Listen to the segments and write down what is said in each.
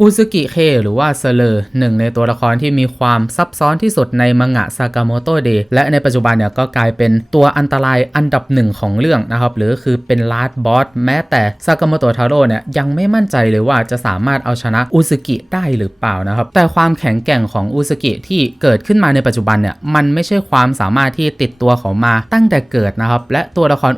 อุซึกิเคหรือว่าเซเลอร์หนึ่งในตัวละครที่มีความซับซ้อนที่สุดในมังงะซากาโมโตเดและในปัจจุบันเนี่ยก็กลายเป็นตัวอันตรายอันดับหนึ่งของเรื่องนะครับ หรือคือเป็นลาดบอสแม้แต่ซากาโมโตทาโร่เนี่ยยังไม่มั่นใจเลยว่าจะสามารถเอาชนะอุซึกิได้หรือเปล่านะครับ แต่ความแข็งแกร่งของอุซึกิที่เกิดขึ้นมาในปัจจุบันเนี่ยมันไม่ใช่ความสามารถที่ติดตัวเขามาตั้งแต่เกิดนะครับ และตัวละคร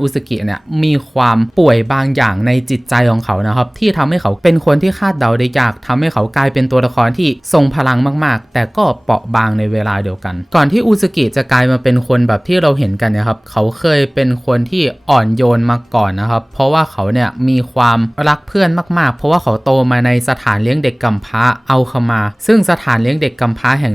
อุซึกิเนี่ยมีความป่วยบางอย่างในจิตใจของเขานะครับที่ทำให้เขาเป็นคนที่คาดเดาได้ยากทำให้เขากลายเป็นตัวละครที่ทรงพลังมากๆ แต่ก็เปราะบางในเวลาเดียวกัน ก่อนที่อุซึกิจะกลายมาเป็นคนแบบที่เราเห็นกันเนี่ยครับ เขาเคยเป็นคนที่อ่อนโยนมาก่อนนะครับ เพราะว่าเขาเนี่ยมีความรักเพื่อนมากๆ เพราะว่าเขาโตมาในสถานเลี้ยงเด็กกำพร้าเอาเข้ามา ซึ่งสถานเลี้ยงเด็กกำพร้าแห่ง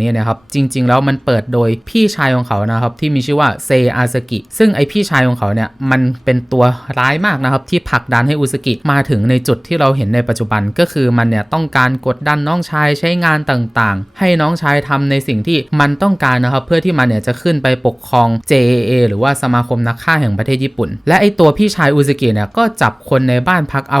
นี้เนะครับ จริง ๆ แล้วมันเปิดโดยพี่ชายของเขานะครับ ที่มีชื่อว่าเซอาซากิ ซึ่งไอพี่ชายของเขาเนี่ยมันเป็นตัวร้ายมากนะครับ ที่ผลักดันให้อุซึกิมาถึงในจุดที่เราเห็นในปัจจุบันก็คือมันเนี่ยต้องการกดดันน้องชายใช้งานต่างๆ ให้น้องชายทำในสิ่งที่มันต้องการนะครับเพื่อที่มันเนี่ยจะขึ้นไปปกครอง JAA หรือว่าสมาคมนักฆ่าแห่งประเทศญี่ปุ่น และไอตัวพี่ชายอุซึกิเนี่ยก็จับคนในบ้านพักเอา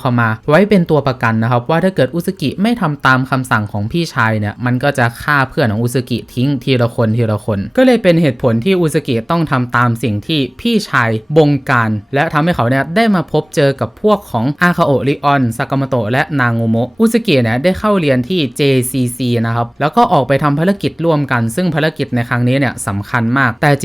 เข้ามา ไว้เป็นตัวประกันนะครับว่าถ้าเกิดอุซึกิไม่ทำตามคำสั่งของพี่ชายเนี่ยมันก็จะฆ่าเพื่อนของอุซึกิทิ้งทีละคนทีละคน ก็เลยเป็นเหตุผลที่อุซึกิต้องทำตามสิ่งที่พี่ชายบงการ และทำให้เขาเนี่ยได้มาพบเจอกับพวกของอาคาโอริออนซากามโตะและนางโงโมะอุซึกิเนี่ยได้เข้าเรียนที่ JCC นะครับ แล้วก็ออกไปทำภารกิจร่วมกัน ซึ่งภารกิจในครั้งนี้เนี่ยสำคัญมาก แต่จ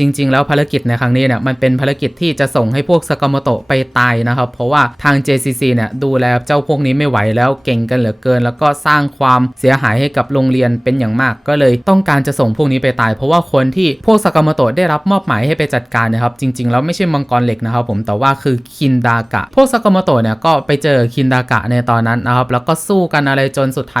ริง ๆ แล้วภารกิจในครั้งนี้เนี่ยมันเป็นภารกิจที่จะส่งให้พวกซากามโตะไปตายนะครับ เพราะว่าทาง JCC เนี่ยดูแลเจ้าพวกนี้ไม่ไหวแล้วเก่งกันเหลือเกิน แล้วก็สร้างความเสียหายให้กับโรงเรียนเป็นอย่างมาก ก็เลยต้องการจะส่งพวกนี้ไปตาย เพราะว่าคนที่พวกซากามโตะได้รับมอบหมายให้ไปจัดการนะครับ จริง ๆ แล้วไม่ใช่มังกรเหล็กนะครับ ผมแต่ว่าคือคินดากะ พวกซากามโตะเนี่ยก็ไปเจอคินดากะในตอนนั้นนะครับแล้วก็สู้กันอะไรจนสุดท้า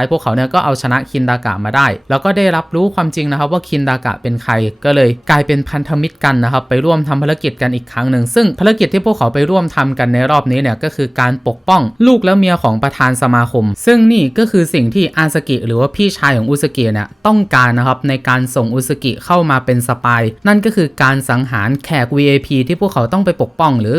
ยพวกเขาเนี่ยก็เอาชนะคินดากะมาได้ แล้วก็ได้รับรู้ความจริงนะครับว่าคินดากะเป็นใครก็เลยกลายเป็นพันธมิตรกันนะครับไปร่วมทำภารกิจกันอีกครั้งหนึ่งซึ่งภารกิจที่พวกเขาไปร่วมทำกันในรอบนี้เนี่ยก็คือการปกป้องลูกและเมียของประธานสมาคม ซึ่งนี่ก็คือสิ่งที่อาซากิ หรือว่าพี่ชายของอุสกิเนี่ยต้องการนะครับในการส่งอุสกิเข้ามาเป็นสปายนั่นก็คือการสังหารแขก VIP ที่พวกเขาต้องไปปกป้อง หรือ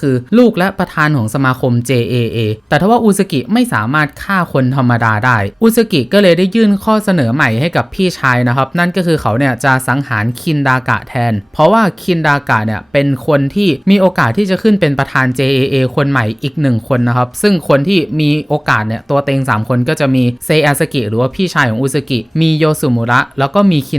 คือลูกและประธานของสมาคม JAA แต่ถ้าว่าอุสกิไม่สามารถฆ่าคนธรรมดาได้อุสกิก็เลยได้ยื่นข้อเสนอใหม่ให้กับพี่ชายนะครับ นั่นก็คือเขาเนี่ยจะสังหารคินดากะแทน เพราะว่าคินดากะเนี่ยเป็นคนที่มีโอกาสที่จะขึ้นเป็นประธาน JAA คนใหม่อีกหนึ่งคนนะครับ ซึ่งคนที่มีโอกาสเนี่ยตัวเต็ง 3 คนก็จะมีเซอาสกิหรือว่าพี่ชายของอุสกิมีโยสุมุระแล้วก็มีคิ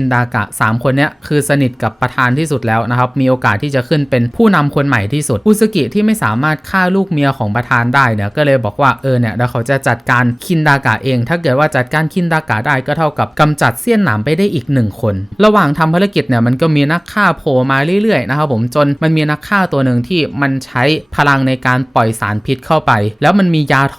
นดากะ 3 คนเนี้ยคือสนิทกับประธานที่สุดแล้วนะครับมีโอกาสที่จะขึ้นเป็นผู้นำคนใหม่ที่สุดอุสกิที่ไม่สามารถฆ่าลูกเมียของประธานได้เนี่ยก็เลยบอกว่าเออเนี่ยเดี๋ยวเขาจะจัดการคินดากะเองถ้าเกิดว่าจัดการคินดากะได้ก็เท่ากับกำจัดเสี้ยนหนามไปได้อีกหนึ่งคน ระหว่างทำภารกิจเนี่ยมันก็มีนักฆ่าโผล่มาเรื่อยๆนะครับผมจนมันมีนักฆ่าตัวหนึ่งที่มันใช้พลังในการปล่อยสารพิษเข้าไป แล้วมันมียาถ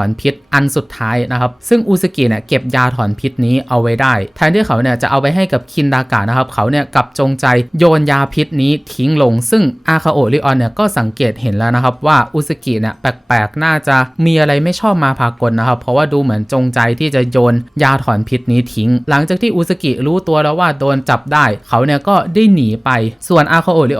อนพิษอันสุดท้ายนะครับ ซึ่งอุสกิเนี่ยเก็บยาถอนพิษนี้เอาไว้ได้ แทนที่เขาเนี่ยจะเอาไปให้กับคินดากะนะครับ เขาเนี่ยกลับจงใจโยนยาพิษนี้ทิ้งลง ซึ่งอาคาโอริออนเนี่ยก็สังเกตเห็นแล้วนะครับว่าอุสกิเนี่ยแปลกๆน่าจะมีอะไรไม่ชอบมาพากลนะครับ เพราะว่าดูเหมือนจงใจที่จะโยนยาถอนพิษนี้ทิ้ง หลังจากที่อุสกิรู้ตัวแล้วว่าโดนจับได้ เขาเนี่ยก็ได้หนีไป ส่วนอาคาโอริ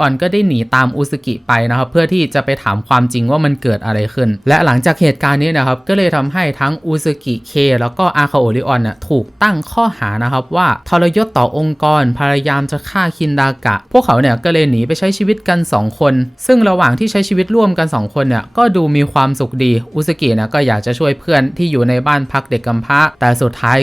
ออนก็ได้หนีตามอุสกิไปนะครับ เพื่อที่จะไปถามความจริงว่ามันเกิดอะไรขึ้น และหลังจากเหตุการณ์นี้นะครับ ก็เลยทำให้ทั้งอุสกิเค แล้วก็อาคาโอริออนเนี่ยถูกตั้งข้อหานะครับว่าทรยศต่อองค์กรพยายามจะฆ่าคินดากะ พวกเขาเนี่ยก็เลยหนีไปใช้ชีวิตกัน 2 คน ซึ่งระหว่างที่ใช้ชีวิตร่วมกัน 2 คนเนี่ยก็ดูมีความสุขดีอุสกิเนี่ยก็อยากจะช่วยเพื่อนที่อยู่ในบ้านพักเด็กกำพร้าแต่สุดท้าย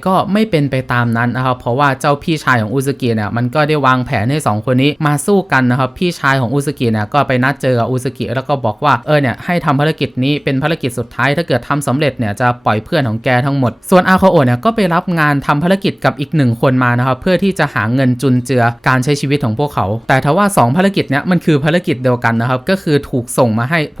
ก็ไม่เป็นไปตามนั้นนะครับ เพราะว่าเจ้าพี่ชายของอุสกิเนี่ยมันก็ได้วางแผนให้ 2 คนนี้มาสู้กันนะครับ พี่ชายของอุสกิเนี่ยก็ไปนัดเจอกับอุสกิแล้วก็บอกว่าเออเนี่ยให้ทำภารกิจนี้เป็นภารกิจสุดท้ายถ้าเกิดทำสำเร็จเนี่ยจะปล่อยเพื่อนของแกทั้งหมด ส่วนอาคาโอเนี่ยก็ไปรับงานทำภารกิจกับอีกหนึ่งคนมานะครับเพื่อที่จะหาเงินจุนเจือการใช้ชีวิตของพวกเขา แต่ทว่า2ภารกิจเนี้ยมันคือภารกิจเดียวกันนะครับก็คือถูกส่งมาให้พ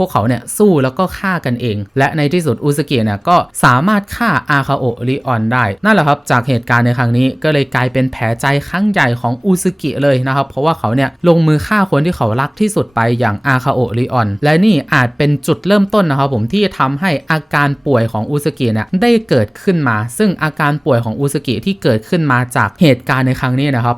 วกเขาเนี่ยสู้แล้วก็ฆ่ากันเอง และในที่สุดอุสกิเนี่ยก็สามารถฆ่าอาคาโอริออนได้ นั่นแหละครับ จากเหตุการณ์ในครั้งนี้ก็เลยกลายเป็นแผลใจครั้งใหญ่ของอุสกิเลยนะครับ เพราะว่าเขาเนี่ยลงมือฆ่าคนที่เขารักที่สุดไปอย่างอาคาโอริออน และนี่อาจเป็นจุดเริ่มต้นนะครับผมที่ทำให้อาการป่วยของอุสกิเนี่ยได้เกิดขึ้นมา ซึ่งอาการป่วยของอุสกิที่เกิดขึ้นมาจากเหตุการณ์ในครั้งนี้นะครับ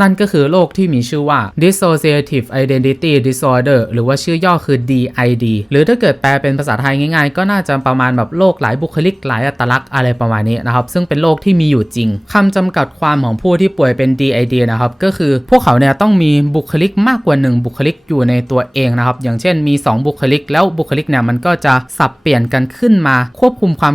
นั่นก็คือโรคที่มีชื่อว่า dissociative identity disorder หรือว่าชื่อย่อคือ DID หรือถ้าเกิดแปลเป็นภาษาไทยง่ายๆ ก็น่าจะประมาณแบบโรคหลายบุคลิกหลายอัตลักษณ์อะไรประมาณนี้นะครับซึ่งเป็นโรคที่มีอยู่จริงคำจำกัดความของผู้ที่ป่วยเป็น DID นะครับก็คือพวกเขาเนี่ยต้องมีบุคลิกมากกว่า 1 บุคลิกอยู่ในตัวเองนะครับอย่างเช่นมี 2 บุคลิก แล้วบุคลิกเนี่ยมันก็จะสับเปลี่ยนกันขึ้นมาควบคุมความ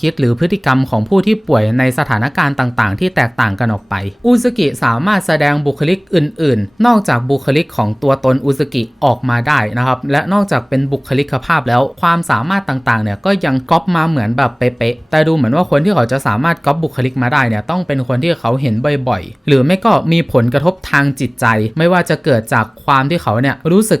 คิดหรือพฤติกรรมของผู้ที่ป่วยในสถานการณ์ต่าง ๆ ที่แตกต่างกันออกไป อุซกิสามารถแสดงบุคลิกอื่น ๆ นอกจากบุคลิกของตัวตนอุซกิออกมาได้นะครับและนอกจากเป็นบุคลิกภาพแล้วความสามารถต่าง ๆ เนี่ยก็ยังก๊อปมาเหมือนแบบเป๊ะๆแต่ดูเหมือนว่าคนที่เขาจะสามารถก๊อปบุคลิกมาได้เนี่ยต้องเป็นคนที่เขาเห็นบ่อยๆ หรือไม่ก็มีผลกระทบทางจิตใจ ไม่ว่าจะเกิดจากความที่เขาเนี่ยรู้สึก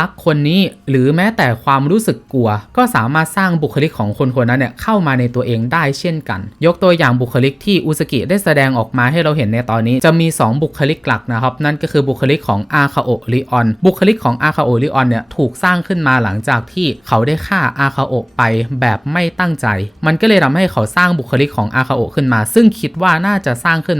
รักคนนี้ หรือแม้แต่ความรู้สึกกลัว ก็สามารถสร้างบุคลิกของคนคนนั้นเนี่ยเข้ามาในตัวเองได้เช่นกัน ยกตัวอย่างบุคลิกที่อุสกิได้แสดงออกมาให้เราเห็นในตอนนี้จะมี 2 บุคลิกหลักนะครับนั่นก็คือบุคลิกของอาคาโอริออนบุคลิกของอาคาโอริออนเนี่ยถูกสร้างขึ้นมาหลังจากที่เขาได้ฆ่าอาคาโอไปแบบไม่ตั้งใจ มันก็เลยทำให้เขาสร้างบุคลิกของอาคาโอขึ้นมาซึ่งคิดว่าน่าจะสร้างขึ้น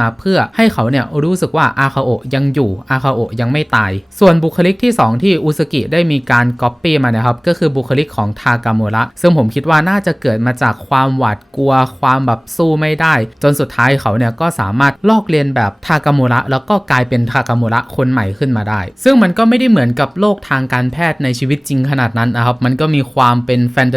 มาเพื่อให้เขาเนี่ยรู้สึกว่าอาคาโอะยังอยู่อาคาโอะยังไม่ตาย ส่วนบุคลิกที่ 2 ที่อุสกิได้มีการก๊อปปี้มานะครับก็คือบุคลิกของทากาโมระซึ่งผมคิดว่าน่าจะเกิดมาจากความหวาดกลัว ความแบบสู้ไม่ได้ จนสุดท้ายเขาเนี่ยก็สามารถลอกเลียนแบบทากาโมระแล้วก็กลายเป็นทากาโมระคนใหม่ขึ้นมาได้ ซึ่งมันก็ไม่ได้เหมือนกับโลกทางการแพทย์ในชีวิตจริงขนาดนั้นนะครับมันก็มีความเป็นแฟนต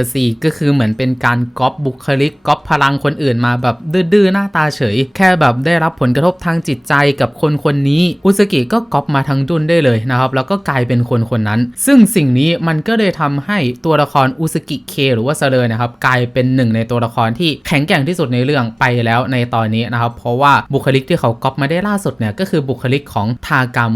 าซีก็คือเหมือนเป็นการก๊อปบุคลิกก๊อปพลังคนอื่นมาแบบดื้อๆหน้าาตาเฉย แค่แบบได้รับผลกระทบทางจิตใจกับคนคนนี้อุสกิก็ก๊อปมาทั้งดุนได้เลยนะครับ แล้วก็กลายเป็นคนคนนั้น ซึ่งสิ่งนี้มันก็เลยทำให้ตัวละครอุสกิเคหรือว่าเซเลอร์นะครับกลายเป็นหนึ่งในตัวละครที่แข็งแกร่งที่สุดในเรื่องไปแล้วในตอนนี้นะครับ เพราะว่าบุคลิกที่เขาก๊อปมาได้ล่าสุดเนี่ยก็คือบุคลิกของทากาโม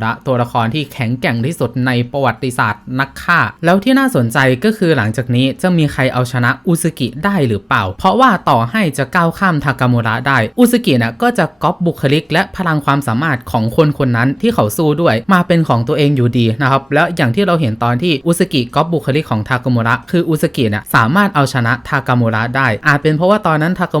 ระตัวละครที่แข็งแกร่งที่สุดในประวัติศาสตร์นักฆ่า แล้วที่น่าสนใจก็คือหลังจากนี้จะมีใครเอาชนะอุสกิได้หรือเปล่า เพราะว่าต่อให้จะก้าวข้ามทากาโมระได้ อุสกิเนี่ยก็จะก๊อปบุคลิก และพลังความสามารถของคนคนนั้นที่เขาสู้ด้วย มาเป็นของตัวเองอยู่ดีนะครับ แล้วอย่างที่เราเห็นตอนที่อุสกิก๊อปบุคลิกของทากาโมระคืออุสกิเนี่ยสามารถเอาชนะทากาโมระได้ อาจเป็นเพราะว่าตอนนั้นทากา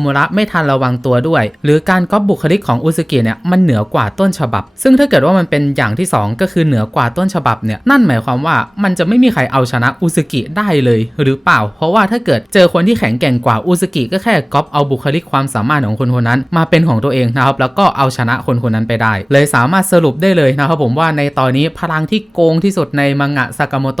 โมระไม่ทันระวังตัวด้วย หรือการก๊อปบุคลิกของอุสกิเนี่ยมันเหนือกว่าต้นฉบับ ซึ่งถ้าเกิดว่ามันเป็นอย่างที่ 2 ก็คือเหนือกว่าต้นฉบับเนี่ยนั่นหมายความว่ามันจะไม่มีใครเอาชนะอุสกิได้เลยหรือเปล่า เพราะว่าถ้าเกิดเจอคนที่แข็งแกร่งกว่าอุสกิก็แค่ก๊อปเอาบุคลิกความสามารถของคนคนนั้นมาเป็นของตัวเองนะครับแล้วก็เอาชนะคนคนนั้นไปได้ เลยสามารถสรุปได้เลยนะครับผมว่าในตอนนี้พลังที่โกงที่สุดในมังงะซากาโมโต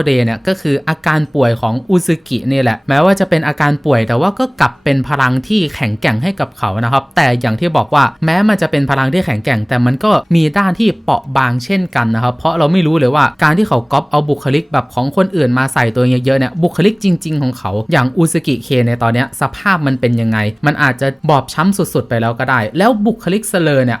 เดเนี่ยก็คืออาการป่วยของอุสกินี่แหละ แม้ว่าจะเป็นอาการป่วยแต่ว่าก็กลับเป็นพลังที่แข็งแกร่งให้กับเขานะครับ แต่อย่างที่บอกว่าแม้มันจะเป็นพลังที่แข็งแกร่ง แต่มันก็มีด้านที่เปราะบางเช่นกันนะครับ เพราะเราไม่รู้เลยว่าการที่เขาก๊อปเอาบุคลิกแบบของคนอื่นมาใส่ตัวเองเยอะๆเนี่ยบุคลิกจริง ๆ ของเขาอย่างอุสกิเคในตอนนี้สภาพมันเป็นยังไง มันอาจจะบอบช้ำสุดๆไปแล้วก็ได้ แล้วบุคลิกเซเลอร์เนี่ย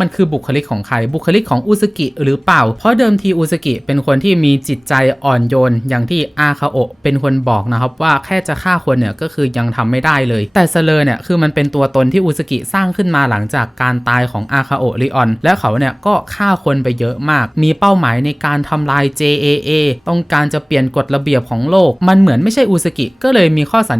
มันคือบุคลิกของใครบุคลิกของอุสกิหรือเปล่า เพราะเดิมทีอุสกิเป็นคนที่มีจิตใจอ่อนโยน อย่างที่อาคาโอะเป็นคนบอกนะครับว่าแค่จะฆ่าคนเนี่ยก็คือยังทำไม่ได้เลย แต่เซเลอร์เนี่ยคือมันเป็นตัวตนที่อุสกิสร้างขึ้นมาหลังจากการตายของอาคาโอะริออนและเขาเนี่ยก็ฆ่าคนไปเยอะมาก มีเป้าหมายในการทำลาย JAA ต้องการจะเปลี่ยนกฎระเบียบของโลก มันเหมือนไม่ใช่อุสกิก็เลยมีข้อสัน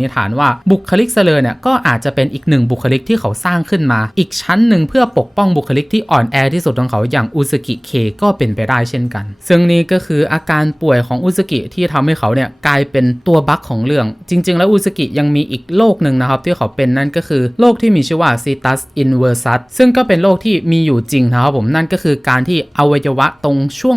นิษฐานว่าบุคลิกเซเลอร์เนี่ยก็อาจจะเป็นอีกหนึ่งบุคลิกที่เขาสร้างขึ้นมา อีกชั้นหนึ่งเพื่อปกป้องบุคลิกที่อ่อนแอที่สุดของเขาอย่างอุสกิเคก็เป็นไปได้เช่นกัน ซึ่งนี่ก็คืออาการป่วยของอุสกิที่ทำให้เขาเนี่ยกลายเป็นตัวบั๊กของเรื่อง จริง ๆ แล้วอุสกิยังมีอีกโรคหนึ่งนะครับที่เขาเป็นนั่นก็คือโรคที่มีชื่อว่า Citus inversus ซึ่งก็เป็นโรคที่มีอยู่จริงนะครับผมนั่นก็คือการที่อวัยวะตรงช่วง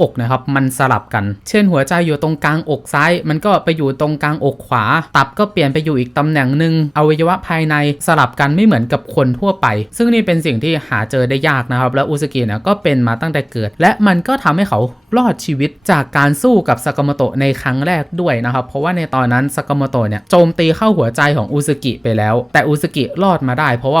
อกนะครับมันสลับกัน เช่น หัวใจอยู่ตรงกลางอกซ้าย มันก็ไปอยู่ตรงกลางอกขวา ตับก็เปลี่ยนไปอยู่อีกตำแหน่งหนึ่งอวัยวะภายในสลับกันไม่เหมือนกับคนทั่วไป ซึ่งนี่เป็นสิ่งที่หาเจอได้ยากนะครับ แล้วอุสกิเนี่ยก็เป็นมาตั้งแต่เกิด และมันก็ทำให้เขา รอดชีวิตจากการสู้กับซากามโตะในครั้งแรกด้วยนะครับ เพราะว่าในตอนนั้นซากามโตะเนี่ยโจมตีเข้าหัวใจของอุสกิไปแล้ว แต่อุสกิรอดมาได้ เพราะว่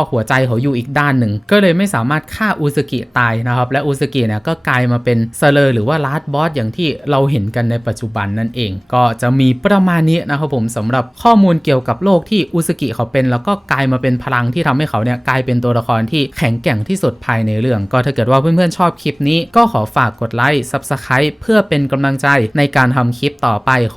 าหัวใจเขาอยู่อีกด้านหนึ่ง ก็เลยไม่สามารถฆ่าอุสกิตายนะครับ และอุสกิเนี่ยก็กลายมาเป็นเซเลอร์หรือว่าลาสบอสอย่างที่เราเห็นกันในปัจจุบันนั่นเอง ก็จะมีประมาณนี้นะครับผมสำหรับข้อมูลเกี่ยวกับโลกที่อุสกิเขาเป็น แล้วก็กลายมาเป็นพลังที่ทำให้เขาเนี่ยกลายเป็นตัวละครที่แข็งแกร่งที่สุดภายในเรื่อง ก็ถ้าเกิดว่าเพื่อนๆชอบคลิปนี้ก็ขอฝากกดไลค์ Subscribe เพื่อเป็นกำลังใจในการทำคลิปต่อไปข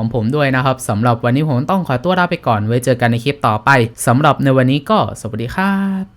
องผมด้วยนะครับสำหรับวันนี้ผมต้องขอตัวลาไปก่อนไว้เจอกันในคลิปต่อไปสำหรับในวันนี้ก็สวัสดีครับ